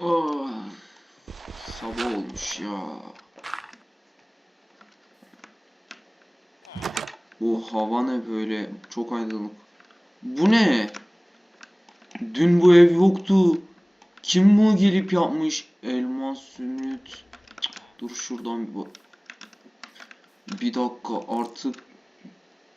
Oh, sabah olmuş ya. Bu hava ne böyle? Çok aydınlık. Bu ne? Dün bu ev yoktu. Kim bu gelip yapmış? Elmas sümüt. Cık, Dur şuradan bir bak. Bir dakika artık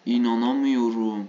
inanamıyorum.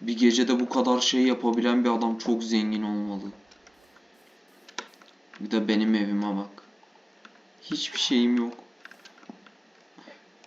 Bir gecede bu kadar şey yapabilen bir adam çok zengin olmalı. Bir de benim evime bak. Hiçbir şeyim yok.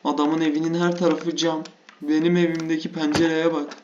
Adamın evinin her tarafı cam. Benim evimdeki pencereye bak.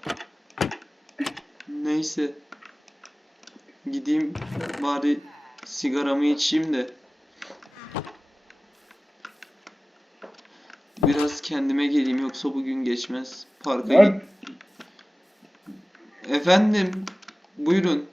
Neyse. Gideyim bari sigaramı içeyim de. Biraz kendime geleyim yoksa bugün geçmez. Parka git. Efendim, buyurun.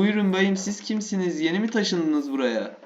Buyurun bayım siz kimsiniz? Yeni mi taşındınız buraya?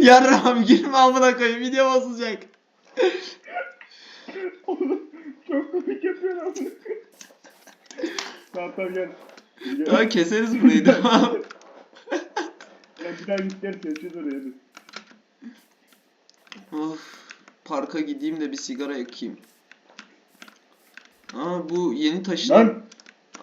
Yarram girme amına koyayım video basılacak. oğlum çok komik yapıyor lan. Tamam tamam gel. Gel. Tamam keseriz burayı tamam. Ya bir daha git gel oraya hadi. Of, parka gideyim de bir sigara yakayım. Aa bu yeni taşın. Lan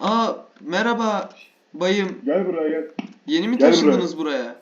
Aa merhaba bayım. gel buraya gel. Yeni mi Gel taşındınız buraya?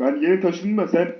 Ben yeni taşındım da sen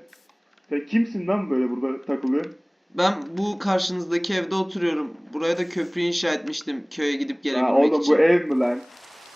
sen kimsin lan böyle burada takılıyorsun? Ben bu karşınızdaki evde oturuyorum. Buraya da köprü inşa etmiştim köye gidip Ha gelebilmek oğlum için. bu ev mi lan?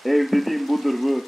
Ev dediğim budur bu.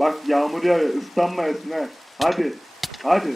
Bak yağmur yağıyor ıslanmayasın ha. Hadi. Hadi.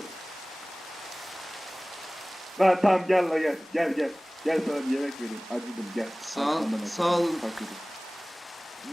Lan tamam gel la gel. Gel gel. Gel sana bir yemek vereyim. Acıdım gel. Sağ ol- sağ atalım. olun. Bak dedim.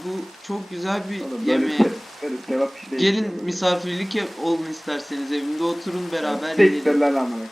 Bu çok güzel bir Oğlum böyle, se- böyle işleri Gelin işte böyle. misafirlik yap- olun isterseniz evimde oturun beraber yiyelim. amına.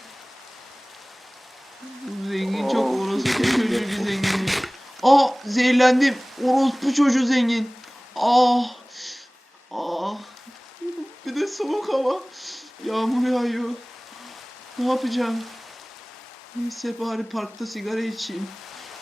Bu zengin Oo, çok orospu zengin, çocuğu zengin. bir zengin. Aa zehirlendim. Orospu çocuğu zengin. Ah. Ah. Bir de soğuk hava. Yağmur yağıyor. Ne yapacağım? Neyse bari parkta sigara içeyim.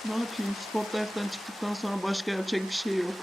Ne yapayım? Sportlife'dan çıktıktan sonra başka yapacak bir şey yok.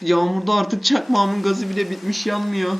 Yağmurda artık çakmağımın gazı bile bitmiş yanmıyor.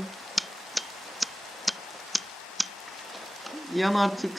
Yan artık.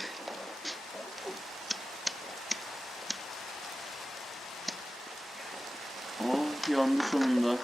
Oh yandı sonunda.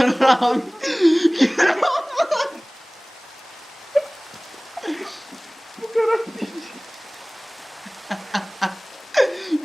Yaram. Bu kadar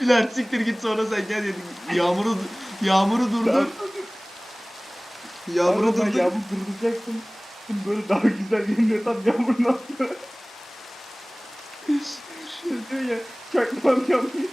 Bilal siktir git sonra sen gel dedim. Yağmuru yağmuru durdur. Yağmuru Yağmur durdur. Yağmur durduracaksın. Böyle daha güzel yerinde tam yağmurun altında. Diyor ya çakmağım yanmıyor.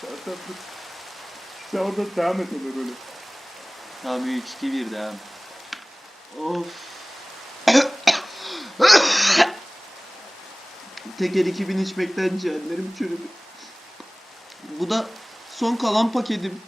Zaten Sen orada devam et ona böyle. Tamam 3 2 1 devam. Of. Teker 2000 içmekten ciğerlerim çürüdü. Bu da son kalan paketim.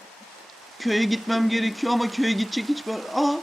Köye gitmem gerekiyor ama köye gidecek hiç var. Aa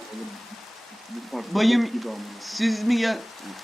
Bayım- siz mi gel?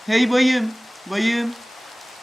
Hey bayım. Bayım.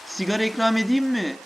Sigara ikram edeyim mi?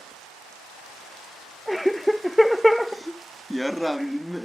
Yarram gülme.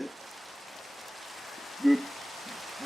Dur.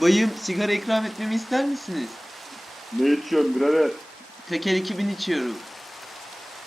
Bayım sigara ikram etmemi ister misiniz? Ne içiyorsun birader? Teker 2000 içiyorum.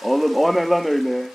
Oğlum o ne lan öyle?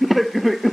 bir dakika bekle.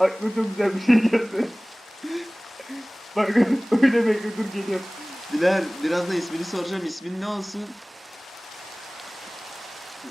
Aklıma çok güzel bir şey geldi. Bak öyle bekle dur geliyorum. Diler biraz da ismini soracağım. İsmin ne olsun?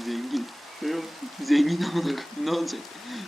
Zengin. Zengin koyayım, ne olacak?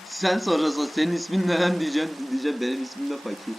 Sen sorarsan senin ismin neden diyeceğim diyeceğim benim ismim de fakir.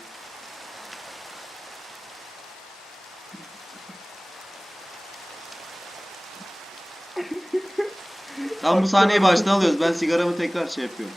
Tam bu sahneyi baştan alıyoruz. Ben sigaramı tekrar şey yapıyorum.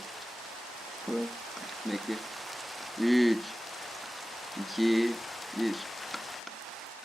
Evet. Bekle. 3 2 1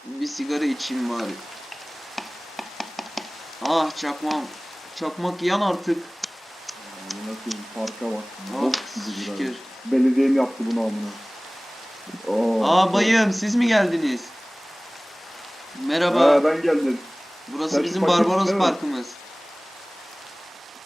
Bir sigara içeyim bari. Ah çakmam. Çakmak yan artık. Amına koyayım parka bak. Oh Bok gibi şükür. Belediyem yaptı bunu amına. Oo. Aa bayım siz mi geldiniz? Merhaba. Ha, ben geldim. Burası sen bizim Barbaros değil mi? Parkımız.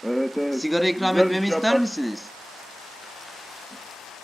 Evet evet. Sigara ikram Güzel etmemi şey ister yapar. misiniz?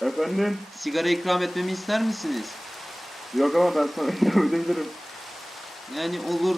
Efendim? Sigara ikram etmemi ister misiniz? Yok ama ben sana ikram edebilirim. Yani olur.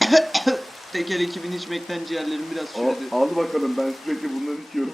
Teker ekibin içmekten ciğerlerim biraz Al, çürüdü. al bakalım ben sürekli bunları içiyorum.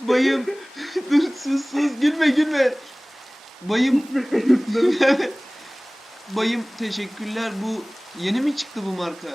Bayım. Dur sus sus gülme gülme. Bayım. Bayım teşekkürler. Bu yeni mi çıktı bu marka?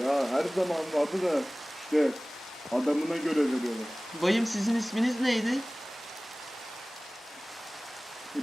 ya her zaman vardı da işte adamına göre veriyorlar. Bayım sizin isminiz neydi?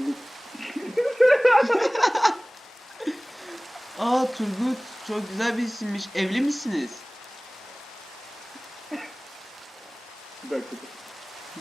Aa Turgut çok güzel bir isimmiş. Evli misiniz? Bir dakika.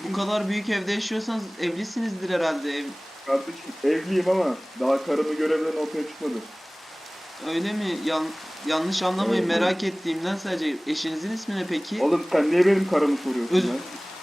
Bu kadar büyük evde yaşıyorsanız evlisinizdir herhalde. Ev... Kardeşim evliyim ama daha karımı görevden ortaya çıkmadı. Öyle mi? Yan... Yanlış anlamayın Evet. merak ettiğimden sadece eşinizin ismi ne peki? Oğlum sen niye benim karımı soruyorsun Öz- ya?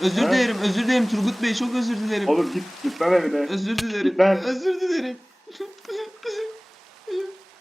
Özür dilerim, özür dilerim Turgut Bey, çok özür dilerim. Oğlum git git lan evine. Özür dilerim. Ben- Özür dilerim.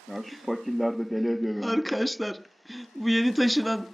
Ya şu fakirler de deli ediyor beni. Arkadaşlar, bu yeni taşınan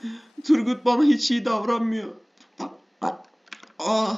Turgut bana hiç iyi davranmıyor. Aa,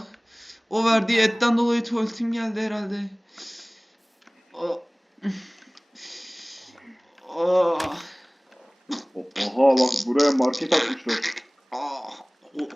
o verdiği etten dolayı tuvaletim geldi herhalde. Aa. Aa. O- Oha bak buraya market atmışlar. Aa. O-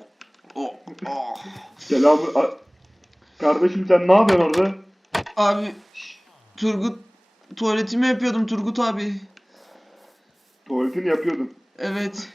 o- aa. Selamı... A- Kardeşim sen ne yapıyorsun orada? Abi, Turgut, tuvaletimi yapıyordum Turgut abi. Tuvaletini yapıyordun. Evet.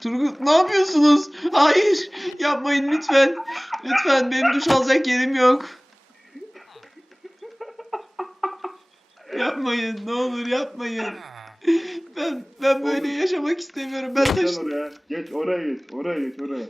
Turgut ne yapıyorsunuz? Hayır yapmayın lütfen. Lütfen benim duş alacak yerim yok. Yapmayın ne olur yapmayın. Ben ben böyle yaşamak istemiyorum. Ben Geç taş... lan oraya. Geç oraya geç. Oraya geç oraya.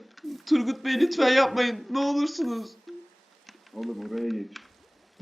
Turgut Bey lütfen yapmayın. Ne olursunuz. Oğlum oraya geç.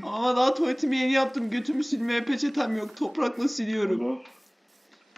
Ama daha tuvaletimi yeni yaptım. Götümü silmeye peçetem yok. Toprakla siliyorum. Allah.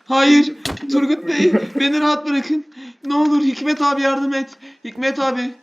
Hayır. Turgut Bey beni rahat bırakın. Ne olur Hikmet abi yardım et. Hikmet abi.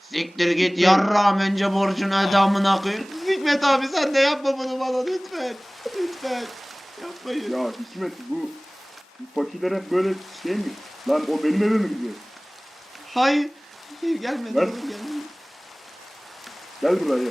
Siktir git yarrağım önce borcunu öde amına koyayım. Hikmet abi sen de yapma bunu bana lütfen. Lütfen. Yapmayın. Ya Hikmet bu fakirler hep böyle şey mi? Lan o benim eve mi gidiyor? Hayır. Hayır gelme ne Ver. Gel buraya.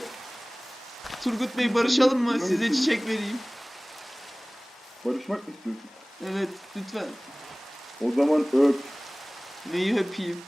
Turgut Bey barışalım mı? Size çiçek vereyim. Barışmak mı istiyorsun? Evet lütfen. O zaman öp. Neyi öpeyim?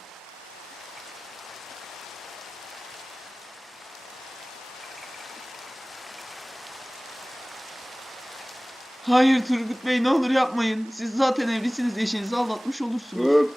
Hayır Turgut Bey ne olur yapmayın. Siz zaten evlisiniz eşinizi aldatmış olursunuz.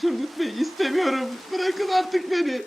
Turgut Bey istemiyorum. Bırakın artık beni.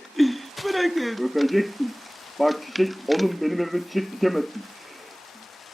Bırakın. Öpeceksin. Bak çiçek, oğlum benim evime çiçek dikemezsin.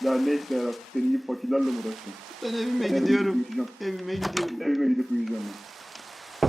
Ya neyse ya, seni iyi fakirlerle mi uğraşacağım? Ben evime Ben gidiyorum. Evime gidiyorum. Evime gidip uyuyacağım ben.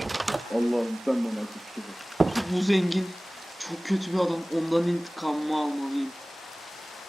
Allah'ım sen bana artık çiçek al. Bu zengin çok kötü bir adam. Ondan intikamımı almalıyım.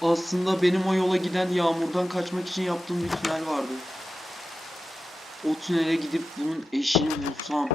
Aslında benim o yola giden yağmurdan kaçmak için yaptığım bir tünel vardı. O tünele gidip bunun eşini bulsam.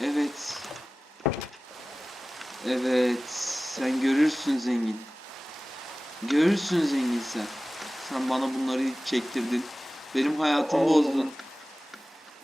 Evet. Evet. Sen görürsün zengin. Görürsün zengin sen. Sen bana bunları çektirdin. Benim hayatımı Allah. bozdun.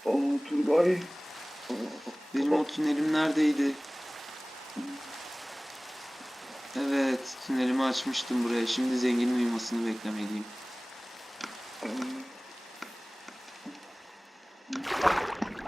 Aa Turgay. Benim o tünelim neredeydi? Evet, tünelimi açmıştım buraya. Şimdi zenginin uyumasını beklemeliyim.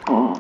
Aa.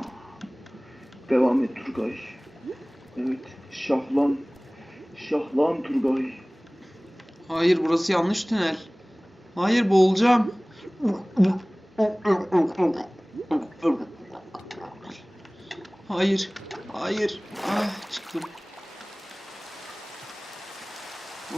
Devam et Turgay. Evet. Şahlan. Şahlan Turgay. Hayır, burası yanlış tünel. Hayır, boğulacağım. Hayır, hayır. Ah, çıktım.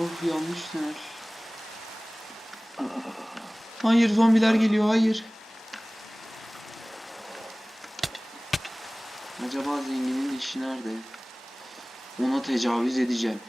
Of, yanlış tünel. Hayır zombiler geliyor hayır. Acaba zenginin işi nerede? Ona tecavüz edeceğim.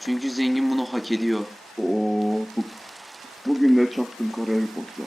Çünkü zengin bunu hak ediyor. Oo, bu, bugün de çaktım karaya postla.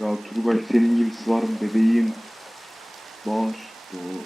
Ya Turgay senin gibisi var mı bebeğim? Var. Doğru.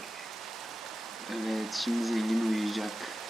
Evet şimdi zengin uyuyacak.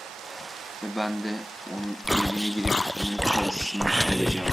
Ve ben de onun evine girip onun karısını alacağım.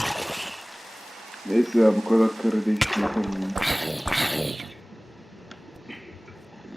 Neyse ya bu kadar kara değişti yapalım.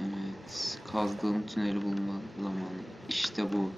Evet kazdığım tüneli bulma zamanı. İşte bu.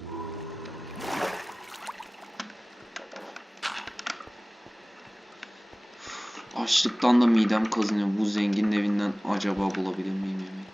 Açlıktan da midem kazınıyor. Bu zenginin evinden acaba bulabilir miyim yemek?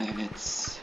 Evet.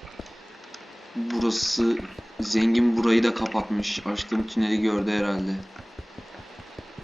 Burası zengin burayı da kapatmış. Açtığım tüneli gördü herhalde.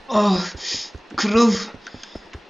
Ah, kırıl.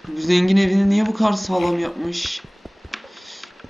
Bu zengin evini niye bu kadar sağlam yapmış?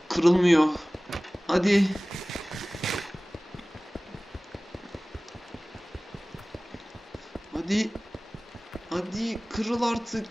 Kırılmıyor. Hadi. Hadi. Hadi kırıl artık.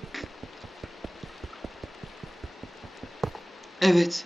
Evet.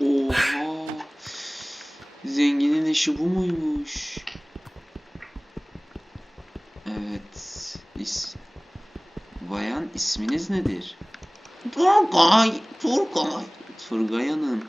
Oha. Zenginin işi bu muymuş? Evet. İs Bayan isminiz nedir? Turgay. Turgay. Turgay Hanım.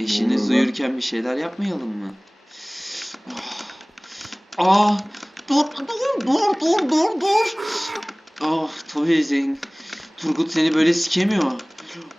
Eşiniz uyurken bir şeyler yapmayalım mı? Ah. Dur dur dur dur dur dur. Ah tabii zengin. Turgut seni böyle sikemiyor.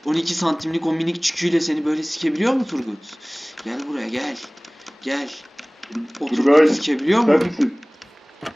12 santimlik o minik çüküyle seni böyle sikebiliyor mu Turgut? Gel buraya gel. Gel. O Turgay, Turgut sikebiliyor mu? Misin?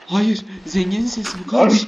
Hayır. Zenginin sesi bu kaç.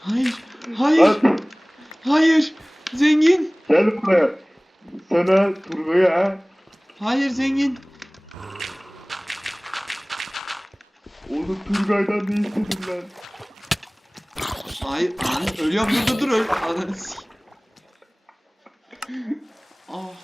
Hayır. Hayır. lan Hayır. Zengin. gel buraya. Sana Turgay'a ha. Hayır zengin. Oğlum Turgay'dan ne istedin lan? Hayır. Ananı ölüyorum. Dur dur dur öl. Ananı. Ah.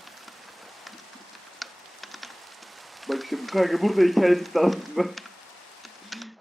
Bak şimdi kanka burada hikaye bitti aslında.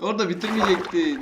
Orada bitirmeyecektin.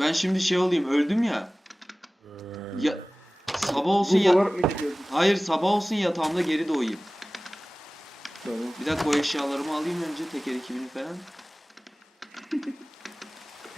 Ben şimdi şey olayım öldüm ya. Ya sabah olsun Bu ya. olarak mı gidiyorsun? Hayır sabah olsun yatağımda geri doğayım. Tamam. Bir dakika o eşyalarımı alayım önce teker ekibini falan.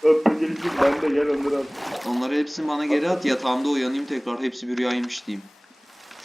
Öp gelişim ben de gel onları al. Onları hepsini bana geri at yatağımda uyanayım tekrar hepsi bir rüyaymış diyeyim.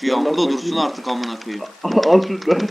Şu Yallah yağmur da bakayım. dursun artık amına koyayım. al şunları.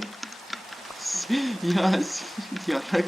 ya yarak.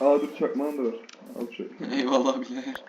Aa dur çakmağın da var. Al şöyle. Eyvallah birader.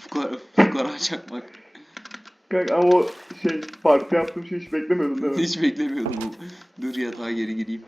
Fukara, fukara çakmak. Kanka ama o şey parti yaptığım şey hiç beklemiyordun değil mi? Hiç beklemiyordum bu. Dur yatağa geri gireyim.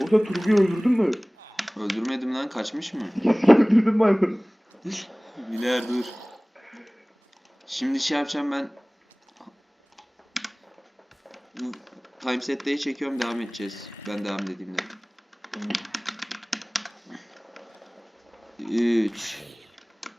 O da Turgay'ı öldürdün mü? Öldürmedim lan kaçmış mı? öldürdün hayvanı? Biler dur. Şimdi şey yapacağım ben. Bu Timeset'teyi çekiyorum devam edeceğiz. Ben devam dediğimde. 3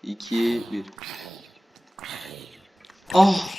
2 1 Ah!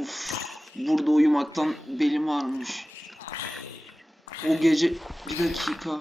Uf, burada uyumaktan belim ağrımış. O gece bir dakika.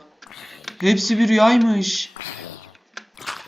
Hepsi bir rüyaymış.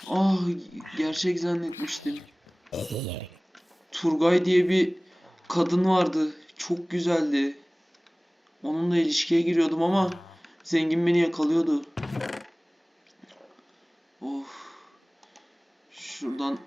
Ah gerçek zannetmiştim. Turgay diye bir kadın vardı. Çok güzeldi. Onunla ilişkiye giriyordum ama zengin beni yakalıyordu. Of. Şuradan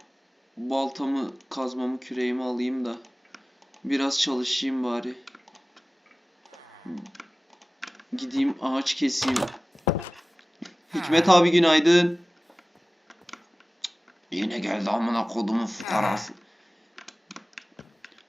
baltamı, kazmamı, küreğimi alayım da biraz çalışayım bari. Gideyim ağaç keseyim. Hikmet abi günaydın. Yine geldi amına kodumun fukarası.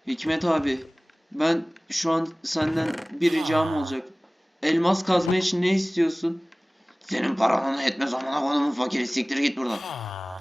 Hikmet abi, ben şu an senden bir ricam olacak. Elmas kazma için ne istiyorsun? Senin paranın etmez amına kodumun fakiri siktir git buradan.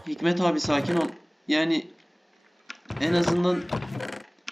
Hikmet abi sakin ol. Yani en azından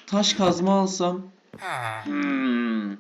taş kazma alsam. Hmm.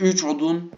3 odun,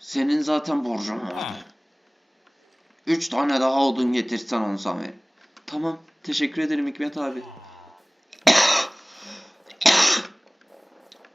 Senin zaten borcun vardı. Üç tane daha odun getirsen onu sana veririm. Tamam. Teşekkür ederim Hikmet abi.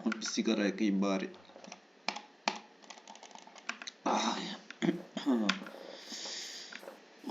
bir sigara yakayım bari.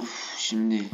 Uf, şimdi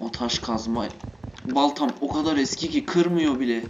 o taş kazma baltam o kadar eski ki kırmıyor bile.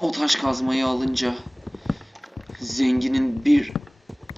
O taş kazmayı alınca zenginin bir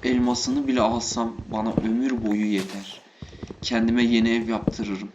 elmasını bile alsam bana ömür boyu yeter. Kendime yeni ev yaptırırım.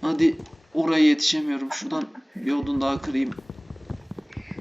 Hadi oraya yetişemiyorum. Şuradan bir odun daha kırayım.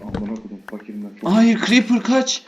Amına kodum fakirinden çok. Hayır Creeper kaç.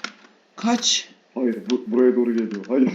Kaç. Hayır bu, buraya doğru geliyor. Hayır.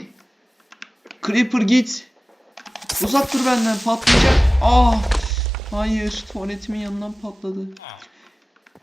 Creeper git. Uzak dur benden patlayacak. Ah. Hayır tuvaletimin yanından patladı.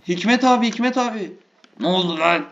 Hikmet abi Hikmet abi. Ne oldu lan?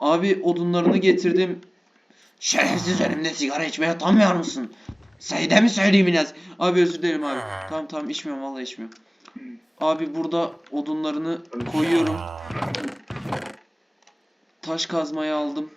Abi odunlarını getirdim. Şerefsiz önümde sigara içmeye utanmıyor musun? Sayıda mi söyleyeyim biraz? Abi özür dilerim abi. Tamam tamam içmiyorum vallahi içmiyorum. Abi burada odunlarını koyuyorum. Taş kazmayı aldım.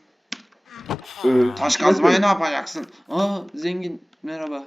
Ee, Taş kazmaya ne yapacaksın? Aa zengin merhaba.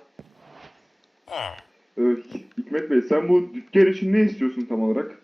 e, Hikmet Bey sen bu dükkan için ne istiyorsun tam olarak?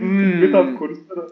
Hikmet abi konuşsana.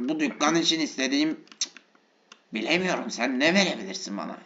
Bu dükkan için istediğim bilemiyorum sen ne verebilirsin bana?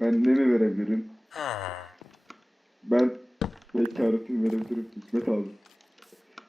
Ben ne mi verebilirim? Ben bekaretim verebilirim Hikmet abi.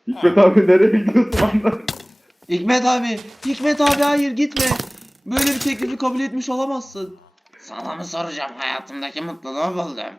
Hikmet abi nereye gidiyorsun anlar? Hikmet abi, Hikmet abi hayır gitme. Böyle bir teklifi kabul etmiş olamazsın. Sana mı soracağım hayatımdaki mutluluğu buldum.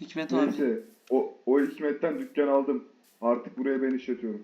Hikmet abi, Neyse o, o Hikmet'ten dükkan aldım. Artık buraya ben işletiyorum.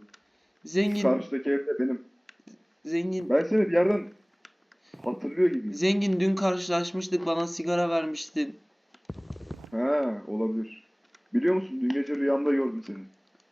zengin, Karşıdaki ev de benim. zengin, Ben seni bir yerden hatırlıyor gibiyim. zengin dün karşılaşmıştık bana sigara vermiştin. Ha olabilir. Biliyor musun dün gece rüyamda gördüm seni. Ne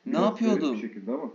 Biraz yapıyordum? Bir şekilde ama.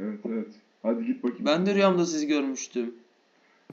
Evet evet. Hadi git bakayım. Ben de rüyamda sizi görmüştüm.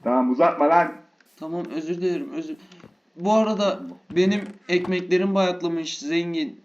Tamam uzatma lan. Tamam özür dilerim özür. Bu arada benim ekmeklerim bayatlamış zengin.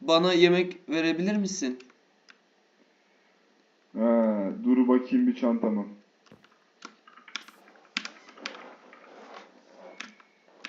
Bana yemek verebilir misin? Ha, dur bakayım bir çantama.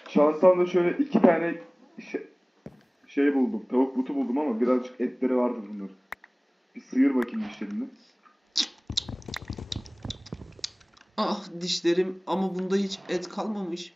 Çantamda şöyle iki tane şey, şey buldum. Tavuk butu buldum ama birazcık etleri vardır bunların. Bir sıyır bakayım dişlerini. Ah dişlerim ama bunda hiç et kalmamış.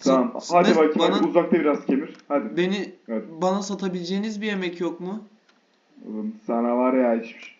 Tamam. Sa- Hadi bakayım bana, hadi uzakta biraz kemir. Hadi. beni Hadi. bana satabileceğiniz bir yemek yok mu? Oğlum sana var ya hiçbir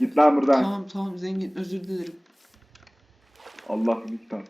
Git lan buradan. Tamam tamam zengin özür dilerim. Allah'ım kitap.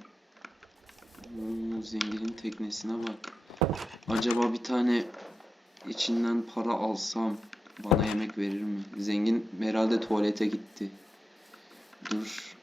Oo, zenginin teknesine bak. Acaba bir tane içinden para alsam bana yemek verir mi? Zengin herhalde tuvalete gitti. Dur.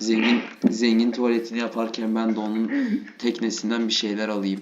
Zengin zengin tuvaletini yaparken ben de onun teknesinden bir şeyler alayım.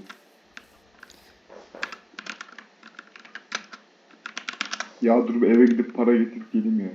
Ya dur eve gidip para getirip geleyim ya.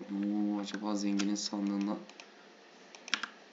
Oo, acaba zenginin sandığına...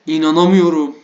İnanamıyorum.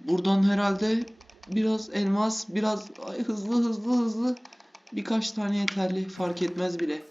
Buradan herhalde biraz elmas, biraz ay, hızlı hızlı hızlı birkaç tane yeterli. Fark etmez bile.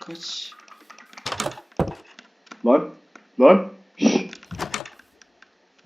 Kaç? Lan.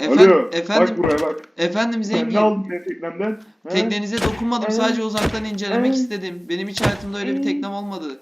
Efendim, Alo. efendim, Bak buraya bak. efendim Sen ne zengin. aldın benim teknemden? He? Teknenize dokunmadım. Evet. Sadece uzaktan incelemek Evet. istedim. Benim hiç hayatımda öyle bir teknem olmadı.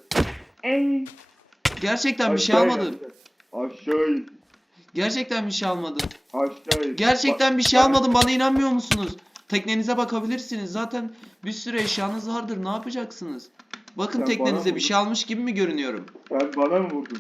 Ey. Gerçekten bir şey Aşağı in, almadım. Aşağı in. Gerçekten bir şey almadım. Aşağı in. Gerçekten bir şey bak- almadım. Bana inanmıyor musunuz? Teknenize bakabilirsiniz. Zaten bir sürü eşyanız vardır. Ne yapacaksınız? Bakın Sen teknenize bir şey almış gibi mi görünüyorum? Sen bana mı vurdun?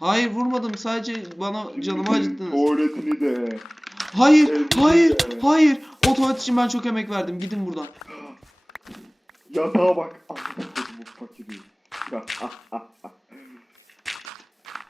Hayır vurmadım. Sadece bana canımı acıttınız. Tuvaletini de. Hayır, hayır, hayır. O tuvalet için ben çok emek verdim. Gidin buradan. Yatağa bak. Ah, bu fakiri. Ah, ah.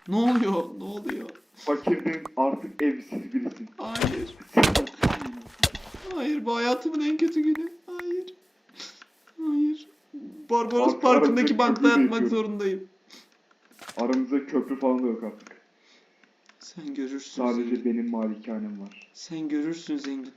Ne oluyor? Ne oluyor? Fakirdin artık evsiz birisin. Hayır. Hayır bu hayatımın en kötü günü. Hayır. Hayır. Barbaros Parkı'ndaki arasındaki bankta yatmak zorundayım. Aramızda köprü falan da yok artık. Sen görürsün Sadece zengin. benim malikanem var. Sen görürsün zengin.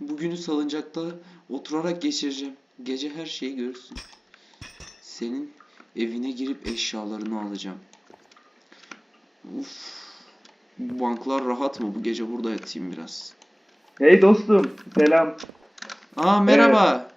Bugünü salıncakta oturarak geçireceğim. Gece her şeyi görürsün. Senin evine girip eşyalarını alacağım. Uf. Bu banklar rahat mı? Bu gece burada yatayım biraz. Hey dostum, selam. Aa merhaba.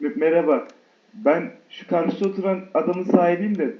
M- merhaba. Ben şu karşıda oturan adamın sahibiyim de.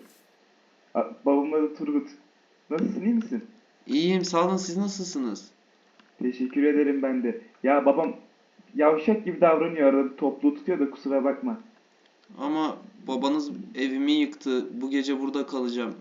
Babamın adı Turgut. Nasılsın, iyi misin? İyiyim sağ olun siz nasılsınız? Teşekkür ederim ben de. Ya babam yavşak gibi davranıyor arada toplu tutuyor da kusura bakma. Ama babanız evimi yıktı. Bu gece burada kalacağım.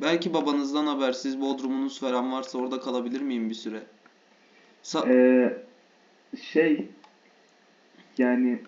Belki babanızdan habersiz bodrumunuz falan varsa orada kalabilir miyim bir süre? Sa- Ee, şey yani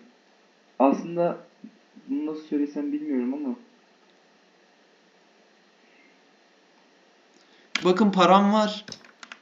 aslında bunu nasıl söylesem bilmiyorum ama Bakın param var.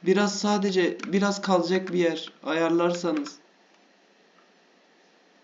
Biraz sadece biraz kalacak bir yer ayarlarsanız.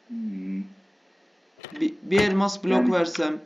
hmm. Bir, bir elmas blok Yani- versem.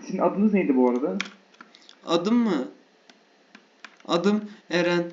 Sizin adınız neydi bu arada? Adım mı? Adım Eren.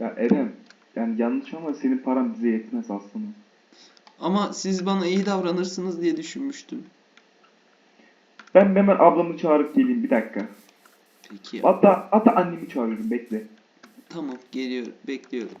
Ya Eren yani yanlış ama senin paran bize yetmez aslında. Ama siz bana iyi davranırsınız diye düşünmüştüm. Ben hemen ablamı çağırıp geleyim bir dakika. Peki. Hatta hatta annemi çağırıyorum bekle. Tamam geliyorum. Bekliyorum.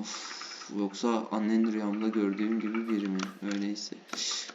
Of, yoksa annen rüyamda gördüğüm gibi biri mi? Öyleyse.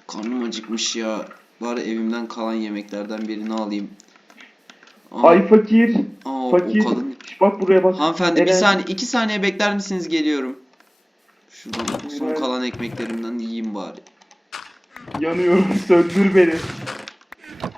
Karnım acıkmış ya. Bari evimden kalan yemeklerden birini alayım. Aa, Ay fakir, aa, fakir. o kadın. Şş, bak buraya bak. Hanımefendi bir Eren. saniye, iki saniye bekler misiniz? Geliyorum. Şuradan son kalan ekmeklerimden yiyeyim bari. Yanıyorum söndür beni.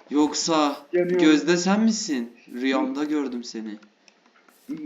Yoksa Yanıyorum. Gözde sen misin? Rüyamda gördüm seni.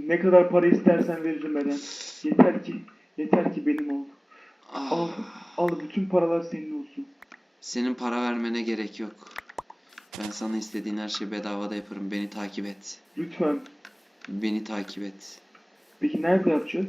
Ne kadar para istersen veririm Eren. Yeter ki yeter ki benim ol. Al, Ah, al bütün paralar senin olsun. senin para vermene gerek yok. Ben sana istediğin her şeyi bedavada yaparım. Beni takip et. Lütfen. Beni takip et. Peki nerede yapacağız?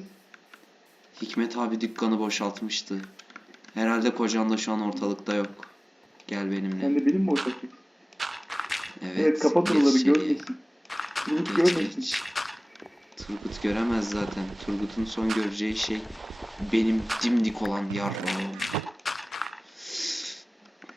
Hikmet abi dükkanı boşaltmıştı. Herhalde kocan da şu an ortalıkta yok. Gel benimle. Sen de benim mi ortaklık? Evet. Evet kapat oraları içeriye. görmesin. Turgut Geç, görmesin. geç. Turgut göremez zaten. Turgut'un son göreceği şey benim dimdik olan yarrağım.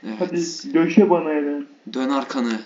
Evet. Hadi döşe bana Eren. Dön arkanı.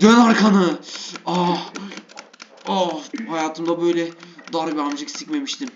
Dön arkanı. Ah. Ah. Hayatımda böyle dar bir amcık sikmemiştim.